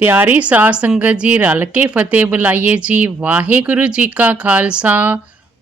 ਪਿਆਰੀ ਸਾਧ ਸੰਗਤ ਜੀ, ਰਲ ਕੇ ਫਤਿਹ ਬੁਲਾਈਏ ਜੀ। ਵਾਹਿਗੁਰੂ ਜੀ ਕਾ ਖਾਲਸਾ,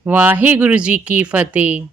ਵਾਹਿਗੁਰੂ ਜੀ ਕੀ ਫਤਿਹ।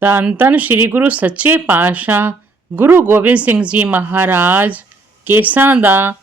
ਧੰਨ ਧੰਨ ਸ੍ਰੀ ਗੁਰੂ ਸੱਚੇ ਪਾਤਸ਼ਾਹ, ਗੁਰੂ ਗੋਬਿੰਦ ਸਿੰਘ ਜੀ ਮਹਾਰਾਜ, ਕੇਸਾਂ ਦਾ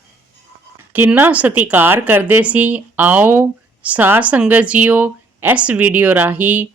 ਕਿੰਨਾ ਸਤਿਕਾਰ ਕਰਦੇ ਸੀ। ਆਓ ਸਾਧ ਸੰਗਤ ਜੀਓ, ਇਸ ਵੀਡੀਓ ਰਾਹੀਂ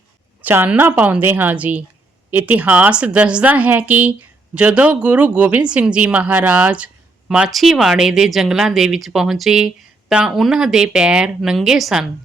ਚਾਨਣਾ ਪਾਉਂਦੇ ਹਾਂ ਜੀ। ਇਤਿਹਾਸ ਦੱਸਦਾ ਹੈ ਕਿ ਜਦੋਂ ਗੁਰੂ ਗੋਬਿੰਦ ਸਿੰਘ ਜੀ ਮਹਾਰਾਜ ਮਾਛੀਵਾੜੇ ਦੇ ਜੰਗਲਾਂ ਦੇ ਵਿੱਚ ਪਹੁੰਚੇ ਤਾਂ ਉਹਨਾਂ ਦੇ ਪੈਰ ਨੰਗੇ ਸਨ।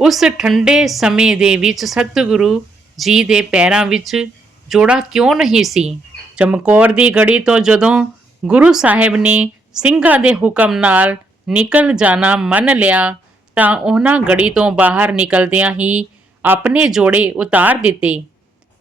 ਉਸ ਠੰਡੇ ਸਮੇਂ ਦੇ ਵਿੱਚ ਸਤਿਗੁਰੂ ਜੀ ਦੇ ਪੈਰਾਂ ਵਿੱਚ ਜੋੜਾ ਕਿਉਂ ਨਹੀਂ ਸੀ? ਚਮਕੌਰ ਦੀ ਗੜੀ ਤੋਂ ਜਦੋਂ ਗੁਰੂ ਸਾਹਿਬ ਨੇ ਸਿੰਘਾਂ ਦੇ ਹੁਕਮ ਨਾਲ ਨਿਕਲ ਜਾਣਾ ਮੰਨ ਲਿਆ, ਤਾਂ ਉਹਨਾਂ ਗੜੀ ਤੋਂ ਬਾਹਰ ਨਿਕਲਦਿਆਂ ਹੀ ਆਪਣੇ ਜੋੜੇ ਉਤਾਰ ਦਿੱਤੇ।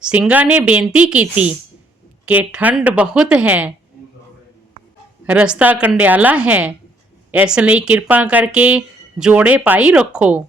ਸਿੰਘਾਂ ਨੇ ਬੇਨਤੀ ਕੀਤੀ ਕਿ ਠੰਡ ਬਹੁਤ ਹੈ ਰਸਤਾ ਕੰਡਿਆਲਾ ਹੈ। ਇਸ ਲਈ ਕਿਰਪਾ ਕਰਕੇ ਜੋੜੇ ਪਾਈ ਰੱਖੋ।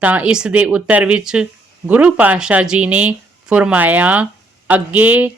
ਤਾਂ ਇਸ ਦੇ ਉੱਤਰ ਵਿੱਚ ਗੁਰੂ ਪਾਤਸ਼ਾਹ ਜੀ ਨੇ ਫਰਮਾਇਆ, ਅੱਗੇ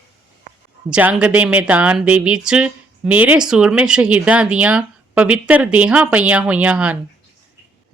ਜੰਗ ਦੇ ਮੈਦਾਨ ਦੇ ਵਿੱਚ ਮੇਰੇ ਸੂਰਮੇ ਸ਼ਹੀਦਾਂ ਦੀਆਂ ਪਵਿੱਤਰ ਦੇਹਾਂ ਪਈਆਂ ਹੋਈਆਂ ਹਨ।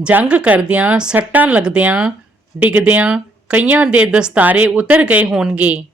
ਜੰਗ ਕਰਦਿਆਂ, ਸੱਟਾਂ ਲੱਗਦਿਆਂ, ਡਿੱਗਦਿਆਂ ਕਈਆਂ ਦੇ ਦਸਤਾਰੇ ਉਤਰ ਗਏ ਹੋਣਗੇ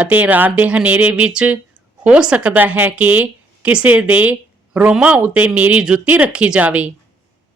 ਅਤੇ ਰਾਤ ਦੇ ਹਨੇਰੇ ਵਿੱਚ ਹੋ ਸਕਦਾ ਹੈ ਕਿ ਕਿਸੇ ਦੇ ਰੋਮਾਂ ਉਤੇ ਮੇਰੀ ਜੁੱਤੀ ਰੱਖੀ ਜਾਵੇ।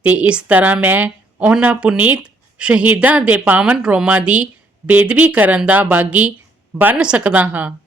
ਤੇ ਇਸ ਤਰ੍ਹਾਂ ਮੈਂ ਉਹਨਾਂ ਪੁਨੀਤ ਸ਼ਹੀਦਾਂ ਦੇ ਪਾਵਨ ਰੋਮਾਂ ਦੀ ਬੇਦਬੀ ਕਰਨ ਦਾ ਬਾਗੀ ਬਣ ਸਕਦਾ ਹਾਂ।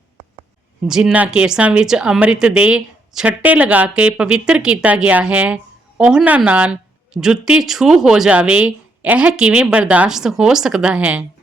ਜਿਨ੍ਹਾਂ ਕੇਸਾਂ ਵਿੱਚ ਅੰਮ੍ਰਿਤ ਦੇ ਛੱਟੇ ਲਗਾ ਕੇ ਪਵਿੱਤਰ ਕੀਤਾ ਗਿਆ ਹੈ, ਉਹਨਾਂ ਨਾਲ ਜੁੱਤੀ ਛੂ ਹੋ ਜਾਵੇ, ਇਹ ਕਿਵੇਂ ਬਰਦਾਸ਼ਤ ਹੋ ਸਕਦਾ ਹੈ?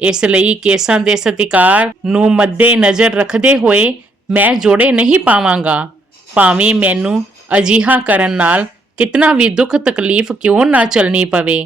ਇਸ ਲਈ ਕੇਸਾਂ ਦੇ ਸਤਿਕਾਰ ਨੂੰ ਮੱਦੇ ਨਜ਼ਰ ਰੱਖਦੇ ਹੋਏ ਮੈਂ ਜੋੜੇ ਨਹੀਂ ਪਾਵਾਂਗਾ। ਭਾਵੇਂ ਮੈਨੂੰ ਅਜੀਹਾ ਕਰਨ ਨਾਲ ਕਿਤਨਾ ਵੀ ਦੁੱਖ ਤਕਲੀਫ ਕਿਉਂ ਨਾ ਚੱਲਣੀ ਪਵੇ।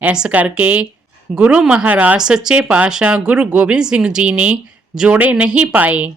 ਇਸ ਕਰਕੇ ਗੁਰੂ ਮਹਾਰਾਜ ਸੱਚੇ ਪਾਤਸ਼ਾਹ ਗੁਰੂ ਗੋਬਿੰਦ ਸਿੰਘ ਜੀ ਨੇ ਜੋੜੇ ਨਹੀਂ ਪਾਏ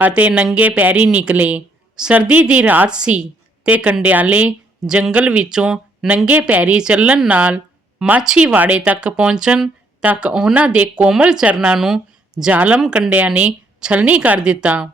ਅਤੇ ਨੰਗੇ ਪੈਰੀ ਨਿਕਲੇ। ਸਰਦੀ ਦੀ ਰਾਤ ਸੀ ਤੇ ਕੰਡਿਆਲੇ ਜੰਗਲ ਵਿੱਚੋਂ ਨੰਗੇ ਪੈਰੀ ਚੱਲਣ ਨਾਲ ਮਾਛੀਵਾੜੇ ਤੱਕ ਪਹੁੰਚਣ ਤੱਕ ਉਹਨਾਂ ਦੇ ਕੋਮਲ ਚਰਨਾਂ ਨੂੰ ਜ਼ਾਲਮ ਕੰਡਿਆਂ ਨੇ ਛਲਨੀ ਕਰ ਦਿੱਤਾ।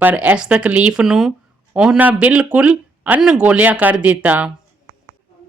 ਪਰ ਇਸ ਤਕਲੀਫ ਨੂੰ ਉਹਨਾਂ ਬਿਲਕੁਲ ਅਣਗੋਲਿਆ ਕਰ ਦਿੱਤਾ।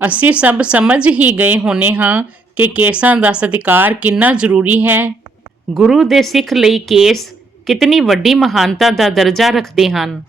ਅਸੀਂ ਸਭ ਸਮਝ ਹੀ ਗਏ ਹੋਣੇ ਹਾਂ ਕਿ ਕੇਸਾਂ ਦਾ ਸਤਿਕਾਰ ਕਿੰਨਾ ਜ਼ਰੂਰੀ ਹੈ। ਗੁਰੂ ਦੇ ਸਿੱਖ ਲਈ ਕੇਸ ਕਿਤਨੀ ਵੱਡੀ ਮਹਾਨਤਾ ਦਾ ਦਰਜਾ ਰੱਖਦੇ ਹਨ।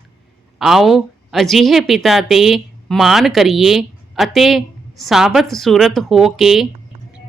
ਆਓ ਅਜਿਹੇ ਪਿਤਾ ਤੇ ਮਾਨ ਕਰੀਏ ਅਤੇ ਸਾਬਤ ਸੂਰਤ ਹੋ ਕੇ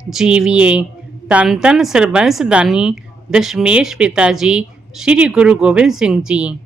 ਜੀਵੀਏ। ਤਨ ਤਨ ਸਰਬੰਸਦਾਨੀ ਦਸ਼ਮੇਸ਼ ਪਿਤਾ ਜੀ, ਸ੍ਰੀ ਗੁਰੂ ਗੋਬਿੰਦ ਸਿੰਘ ਜੀ।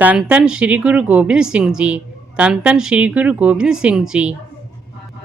ਤਨ ਤਨ ਸ੍ਰੀ ਗੁਰੂ ਗੋਬਿੰਦ ਸਿੰਘ ਜੀ ਤਨ ਤਨ ਸ੍ਰੀ ਗੁਰੂ ਗੋਬਿੰਦ ਸਿੰਘ ਜੀ।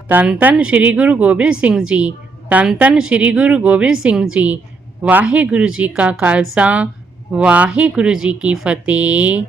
ਤਨ ਤਨ ਸ੍ਰੀ ਗੁਰੂ ਗੋਬਿੰਦ ਸਿੰਘ ਜੀ ਤਨ ਤਨ ਸ੍ਰੀ ਗੁਰੂ ਗੋਬਿੰਦ ਸਿੰਘ ਜੀ। ਵਾਹਿਗੁਰੂ ਜੀ ਕਾ ਖਾਲਸਾ, ਵਾਹਿਗੁਰੂ ਜੀ ਕੀ ਫਤਿਹ।